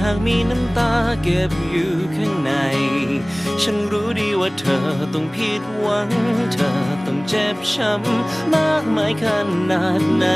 หากมีน้ำตาเก็บอยู่ข้างใน ฉันรู้ดีว่าเธอต้องผิดหวัง เธอต้องเจ็บช้ำมากมายขนาดไหน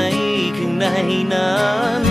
ข้างในนั้น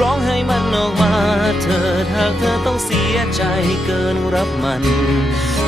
ร้องให้มันออกมาเธอหากเธอต้องเสียใจเกินรับมัน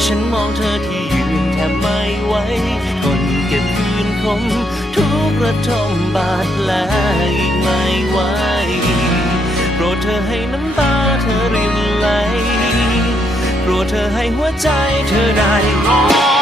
ฉันมองเธอที่ยืนแทบไม่ไหวทนเก็บคืนคม ทุกระทมบาดแผลอีกไม่ไหว โปรดเธอให้น้ำตาเธอรินไหล โปรดเธอให้หัวใจเธอได้ร้อง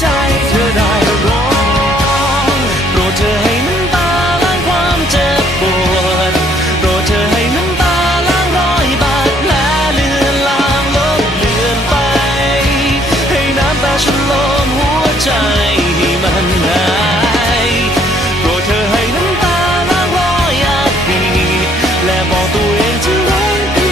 ใจเธอได้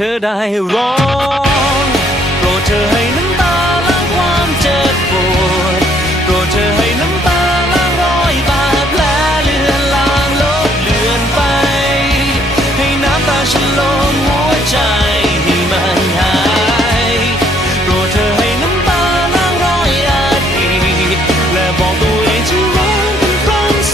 เธอได้ร้อง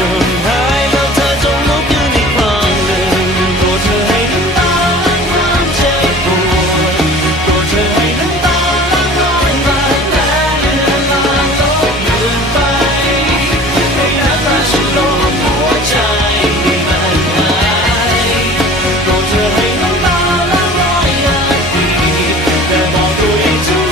passion.